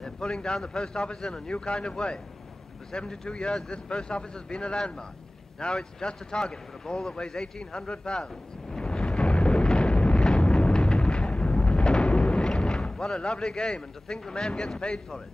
They're pulling down the post office in a new kind of way. For 72 years, this post office has been a landmark. Now it's just a target for a ball that weighs 1,800 pounds. What a lovely game, and to think the man gets paid for it.